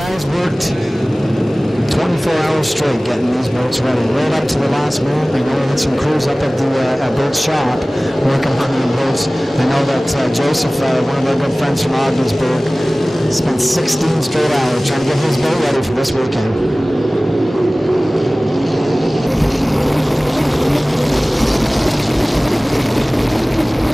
guys worked 24 hours straight getting these boats ready, right up to the last minute. I know we had some crews up at the uh, at Boat Shop working on the boats. I know that uh, Joseph, uh, one of our good friends from Ogdensburg, spent 16 straight hours trying to get his boat ready for this weekend.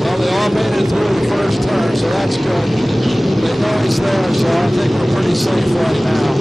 Well, they all made it through the first turn, so that's good. They know he's there, so I think we're pretty safe right now.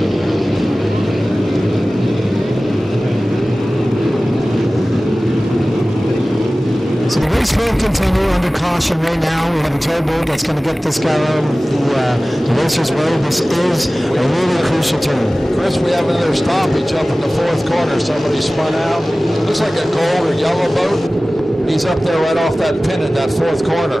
So the race will continue under caution right now. We have a tow boat that's going to get this guy out the, uh, racer's way. This is a really crucial turn. Chris, we have another stoppage up in the fourth corner. Somebody spun out. Looks like a gold or yellow boat. He's up there right off that pin in that fourth corner.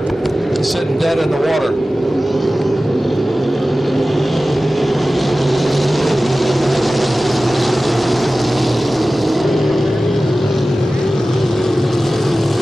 He's sitting dead in the water.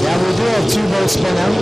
Yeah, we do have two boats spin out.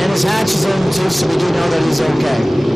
And his hatch is open too, so we do know that he's okay.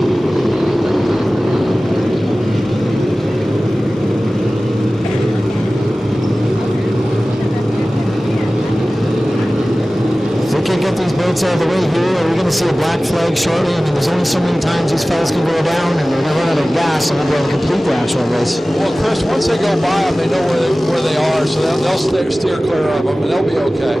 If we out of the way here, are we going to see a black flag shortly? I mean, there's only so many times these fellas can go down, and they're going to run out of gas and not be able to complete the actual race. Well, Chris, once they go by them, they know where they, where they are, so they'll, they'll steer clear of them, and they'll be okay.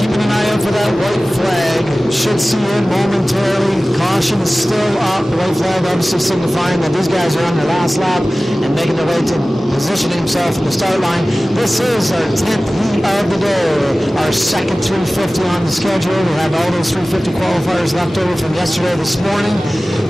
Keeping an eye out for that white flag. Should see it momentarily. Caution is still up. The white flag obviously signifying that these guys are on their last lap and making their way to position himself in the start line. This is our 10th heat of the day. Our second 350 on the schedule. We have all those 350 qualifiers left over from yesterday this morning.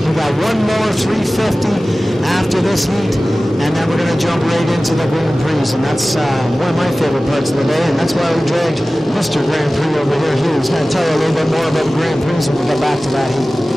We've got one more 350 after this heat. And then we're going to jump right into the Grand Prix, and that's uh, one of my favorite parts of the day, and that's why we dragged Mr. Grand Prix over here. He was going to tell you a little bit more about the Grand Prix when we get back to that heat.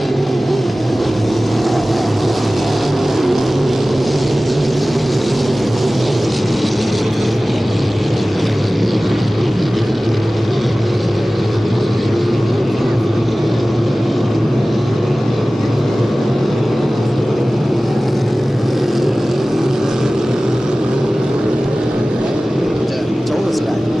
told this guy.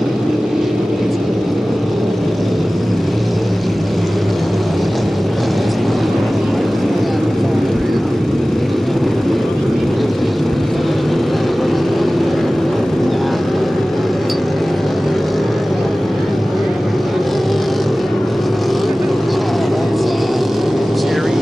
Jerry. I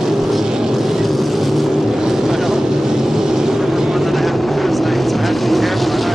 know. One and a half last night, so I have to be careful. I know.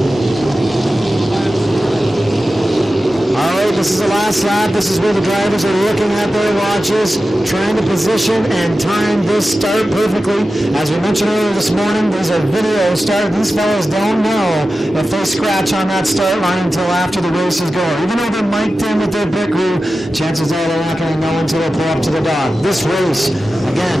All right, this is the last lap. This is where the drivers are looking at their watches, trying to position and time this start perfectly. As we mentioned earlier this morning, these are video start. These fellows don't know if they scratch on that start line until after the race is going. Even though they're mic'd in with their pit crew, chances are they're not going to know until they pull up to the dock. This race, again,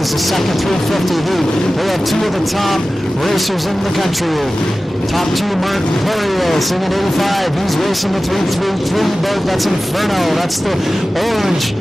is the second 350 heat. We have two of the top racers in the country. Top two, Mark Poirier, singing 85. He's racing the 333 boat. That's Inferno. That's the orange,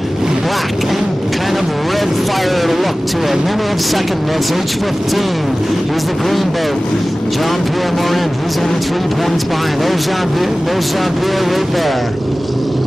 black, and kind of red fire look to it. Then we have second, that's H15. He's the green boat. John Pierre Morin. He's only three points behind. There's Jean, there's Jean Pierre right there.